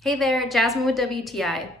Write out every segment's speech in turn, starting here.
Hey there, Jasmine with WTI.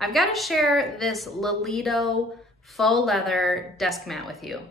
I've got to share this LOLLIDO faux leather desk mat with you.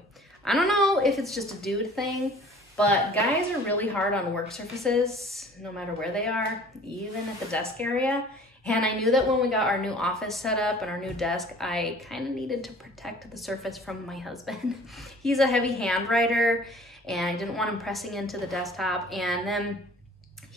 I don't know if it's just a dude thing, but guys are really hard on work surfaces, no matter where they are, even at the desk area. And I knew that when we got our new office set up and our new desk, I kind of needed to protect the surface from my husband. He's a heavy handwriter and I didn't want him pressing into the desktop. And then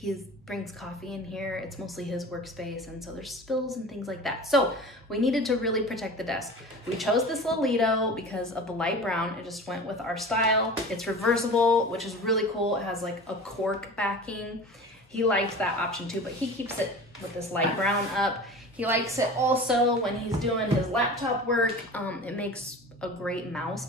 he brings coffee in here. It's mostly his workspace, and so there's spills and things like that. So we needed to really protect the desk. We chose this LOLLIDO because of the light brown. It just went with our style. It's reversible, which is really cool. It has like a cork backing. He liked that option too, but he keeps it with this light brown up. He likes it also when he's doing his laptop work. Um, it makes a great mouse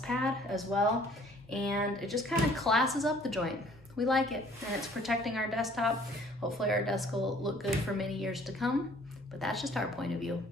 pad as well. And it just kind of classes up the joint we like it and it's protecting our desktop. Hopefully our desk will look good for many years to come, but that's just our point of view.